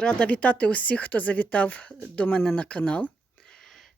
Рада вітати усіх, хто завітав до мене на канал.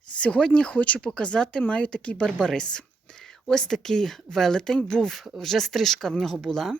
Сьогодні хочу показати, маю такий барбарис. Ось такий велетень, був, вже стрижка в нього була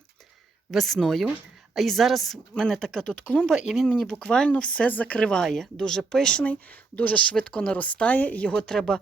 весною. А і зараз в мене така тут клумба, і він мені буквально все закриває. Дуже пишний, дуже швидко наростає. Його треба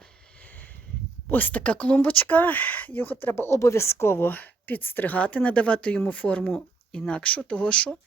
ось така клумбочка, його треба обов'язково підстригати, надавати йому форму інакшу, того що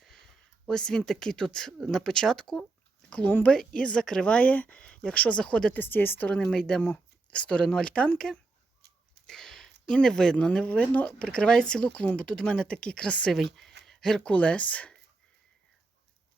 ось він такий тут на початку клумби і закриває. Якщо заходити з цієї сторони, ми йдемо в сторону альтанки. І не видно, не видно, прикриває цілу клумбу. Тут в мене такий красивий геркулес.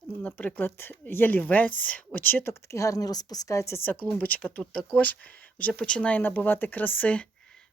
Наприклад, ялівець, очиток такий гарний розпускається. Ця клумбочка тут також вже починає набувати краси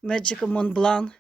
Magic Mont Blanc.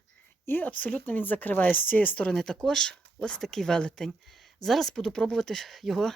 І абсолютно він закриває з цієї сторони також ось такий велетень. Зараз буду пробувати його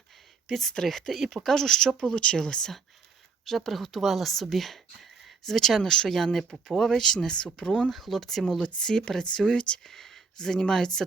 підстригти і покажу, що вийшло. Вже приготувала собі. Звичайно, що я не Попович, не Супрун. Хлопці молодці, працюють, займаються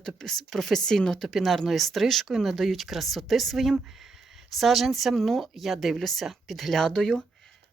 професійно топінарною стрижкою, надають красоти своїм саджанцям. Ну, я дивлюся, підглядаю.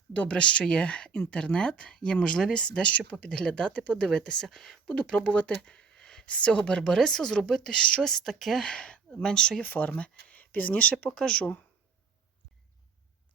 Добре, що є інтернет, є можливість дещо попідглядати, подивитися. Буду пробувати з цього барбарису зробити щось таке меншої форми. Пізніше покажу.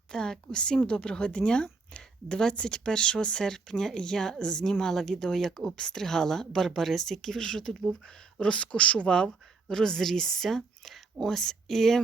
Так, усім доброго дня. 21 серпня я знімала відео, як обстригала барбарис, який вже тут був, розкошував, розрісся. Ось, і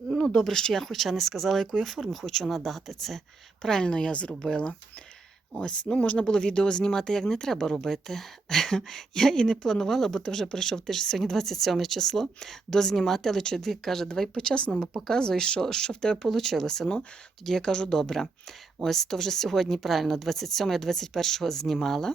ну, добре, що я хоча не сказала, яку я форму хочу надати. Це правильно я зробила. Ось, ну, можна було відео знімати, як не треба робити. Я і не планувала, бо ти вже прийшов ти ж сьогодні 27 число дознімати, але чоловік каже, давай по-чесному показуй, що, що в тебе вийшло. Ну, тоді я кажу, добре. Ось то вже сьогодні правильно, 27 я 21 знімала.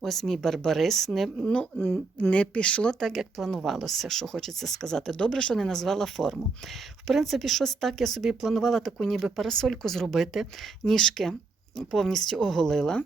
Ось мій барбарис. Не, ну, не пішло так, як планувалося, що хочеться сказати. Добре, що не назвала форму. В принципі, щось так я собі планувала таку ніби парасольку зробити, ніжки повністю оголила.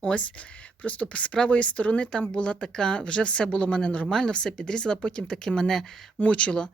Ось, просто з правої сторони там була така, вже все було в мене нормально, все підрізала, потім таки мене мучило.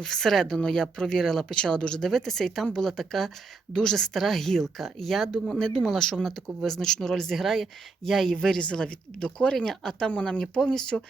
Всередину я провірила, почала дуже дивитися, і там була така дуже стара гілка. Я думала, не думала, що вона таку визначну роль зіграє. Я її вирізала від, до кореня, а там вона мені повністю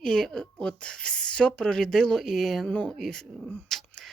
і е, от все прорідило і, ну, і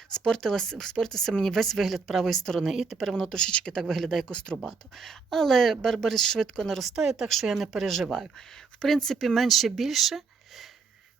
спортився мені весь вигляд правої сторони. І тепер воно трошечки так виглядає кострубато. Але барбарис швидко наростає, так що я не переживаю. В принципі, менше більше.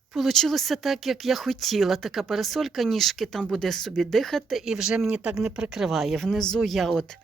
Получилося так, як я хотіла. Така парасолька, ніжки там буде собі дихати, і вже мені так не прикриває. Внизу я от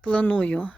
планую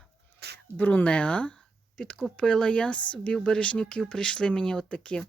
брунеа. Підкупила я собі у бережнюків, прийшли мені от такі.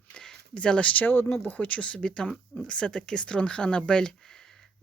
Взяла ще одну, бо хочу собі там все-таки стронханабель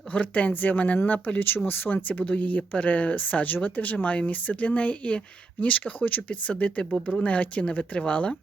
гортензія. У мене на палючому сонці буду її пересаджувати. Вже маю місце для неї. І в ніжках хочу підсадити, бо брунеа ті не витривала.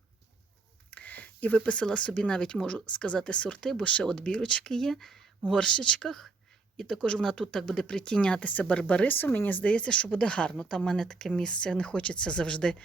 І виписала собі навіть можу сказати сорти, бо ще от бірочки є в горщичках. І також вона тут так буде притінятися барбарисом. Мені здається, що буде гарно. Там в мене таке місце не хочеться завжди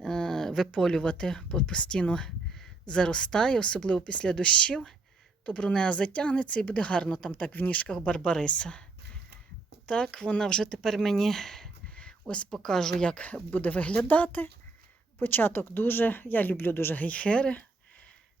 е, виполювати, бо постійно заростає, особливо після дощів. То брунеа затягнеться і буде гарно там так в ніжках барбариса. Так, вона вже тепер мені ось покажу, як буде виглядати. Початок дуже, я люблю дуже гейхери.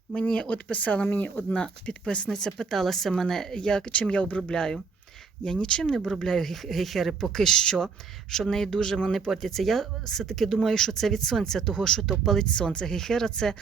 Мені от писала мені одна підписниця, питалася мене, як, чим я обробляю. Я нічим не обробляю гейхери поки що, що в неї дуже вони портяться. Я все-таки думаю, що це від сонця, того, що то палить сонце. Гейхера це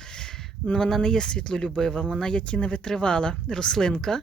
вона не є світлолюбива, вона є тіневитривала рослинка.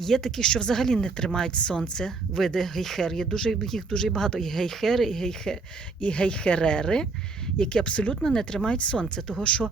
Є такі, що взагалі не тримають сонце, види гейхер. Є дуже, їх дуже багато. І гейхери, і, гейхе, і гейхерери, які абсолютно не тримають сонце, того що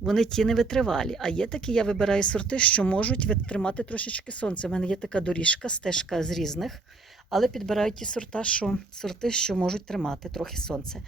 вони ті не витривалі. А є такі, я вибираю сорти, що можуть витримати трошечки сонце. У мене є така доріжка, стежка з різних, але підбираю ті сорта, що, сорти, що можуть тримати трохи сонце.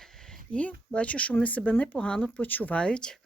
І бачу, що вони себе непогано почувають.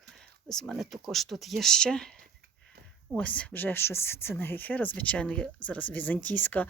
Ось в мене також тут є ще. Ось вже щось. Це не гейхера, звичайно, є зараз візантійська.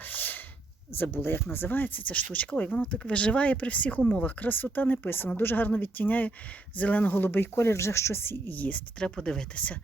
Забула, як називається ця штучка. Ой, воно так виживає при всіх умовах. Красота не писана. Дуже гарно відтіняє зелено-голубий колір, вже щось їсть. Треба подивитися.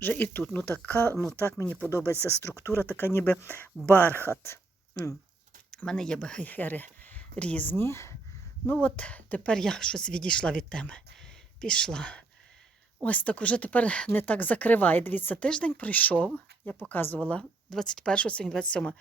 Вже і тут. Ну, така, ну так мені подобається структура, така ніби бархат. М. У мене є бегейхери різні. Ну от тепер я щось відійшла від теми. Пішла. Ось так уже тепер не так закриває. Дивіться, тиждень пройшов, я показувала 21 сьогодні 27.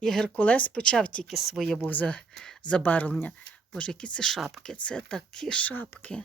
І Геркулес почав тільки своє був за, забарвлення. Боже, які це шапки? Це такі шапки.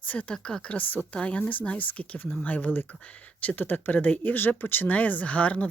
Це така красота. Я не знаю, скільки вона має велико. Чи то так передає. І вже починає гарно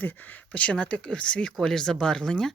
починати свій колір забарвлення.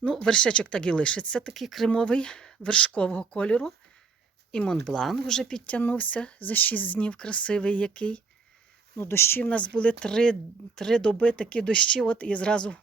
Ну, вершечок так і лишиться, такий кремовий, вершкового кольору. І Монблан вже підтягнувся за 6 днів, красивий який. Ну, дощі в нас були три, три доби такі дощі, от і зразу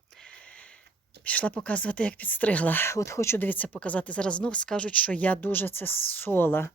пішла показувати, як підстригла. От хочу, дивіться, показати. Зараз знов скажуть, що я дуже це сола.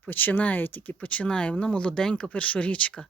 Починає, тільки починає. Вона молоденька, першорічка.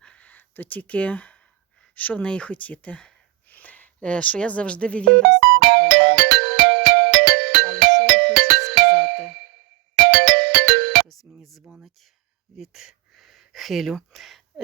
То тільки що в неї хотіти? Е, Що я завжди Вівін мені дзвонить від хилю.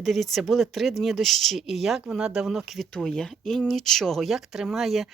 Дивіться, були три дні дощі, і як вона давно квітує. І нічого, як тримає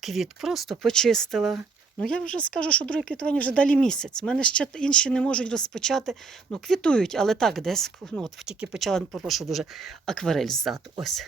квіт. Просто почистила. Ну, я вже скажу, що друге квітування вже далі місяць. У мене ще інші не можуть розпочати. Ну, квітують, але так, десь ну, от тільки почала, попрошу дуже, акварель ззаду. Ось.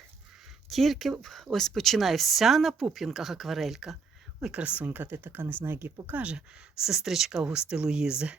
Тільки ось починає вся на пуп'янках акварелька. Ой, красунька, ти така не знаю, як їй покаже. Сестричка Августи Луїзи.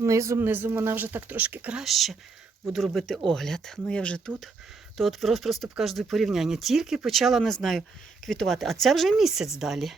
Низом, низом вона вже так трошки краще. Буду робити огляд. Ну, я вже тут. То от просто, покажу порівняння. Тільки почала, не знаю, квітувати. А це вже місяць далі.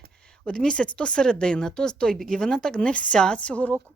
От місяць то середина, то той бік. І вона так не вся цього року.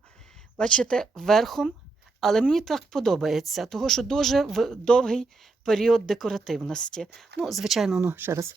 Бачите, верхом. Але мені так подобається, того що дуже довгий період декоративності. Ну, звичайно, ну, ще раз.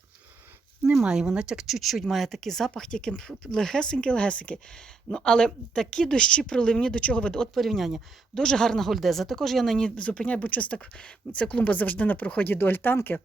Немає, вона так чуть-чуть має такий запах, тільки легесенький, легесенький. Ну, але такі дощі проливні до чого ведуть. От порівняння. Дуже гарна гольдеза. Також я на ній зупиняю, бо щось так ця клумба завжди на проході до альтанки.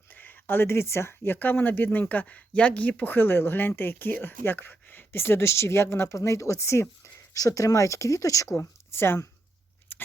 Але дивіться, яка вона бідненька, як її похилило. Гляньте, які, як після дощів, як вона повинна. Оці, що тримають квіточку, ця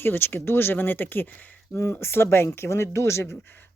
гілочки, дуже вони такі слабенькі, вони дуже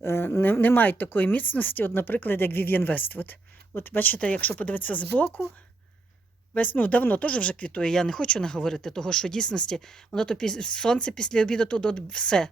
е, не, не мають такої міцності, от, наприклад, як Vivienne Westwood. От бачите, якщо подивитися збоку, весь, ну, давно теж вже квітує, я не хочу наговорити, того, що дійсності воно то піс- сонце після обіду тут все.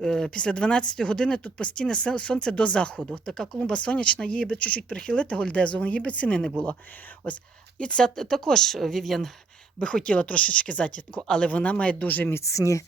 Е, Після 12 години тут постійне сонце до заходу. Така клумба сонячна, її би чуть-чуть прихилити гольдезу, її би ціни не було. Ось. І ця також Вів'ян би хотіла трошечки затінку, але вона має дуже міцні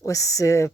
ось е,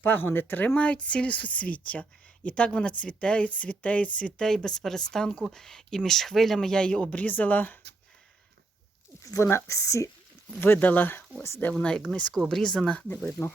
пагони тримають цілі суцвіття. І так вона цвіте, і цвіте, і цвіте, і без перестанку. І між хвилями я її обрізала. Вона всі видала, ось де вона як низько обрізана, не видно.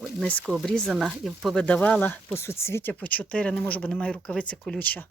Низько обрізана і повидавала по суцвіття по чотири, не можу, бо немає рукавиці колюча.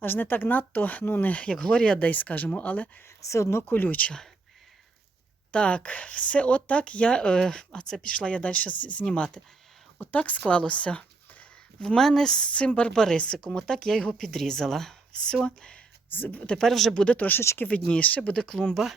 Аж не так надто, ну не як Глорія Дей, скажімо, але все одно колюча. Так, все отак я, е, а це пішла я далі знімати. Отак склалося. В мене з цим барбарисиком, отак я його підрізала. Все. Тепер вже буде трошечки видніше, буде клумба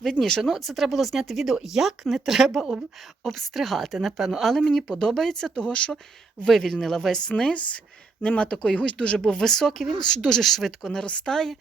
видніше. Ну, це треба було зняти відео, як не треба об- обстригати, напевно. Але мені подобається, того, що вивільнила весь низ. Нема такої гусь, дуже був високий, він дуже швидко наростає.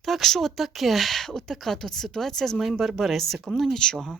Так що отаке, отака тут ситуація з моїм барбарисиком. Ну нічого.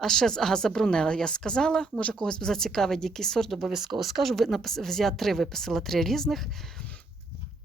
А ще з- ага, за Брунела я сказала, може когось зацікавить який сорт, обов'язково скажу. Ви Я три виписала три різних.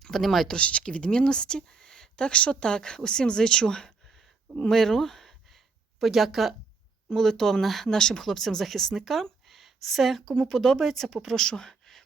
Вони мають трошечки відмінності. Так що так, усім зичу миру. Подяка молитовна нашим хлопцям-захисникам. Все, кому подобається, попрошу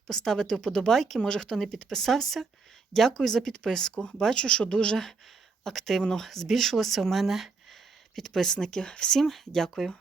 поставити вподобайки. Може, хто не підписався. Дякую за підписку. Бачу, що дуже активно збільшилося в мене підписників. Всім дякую.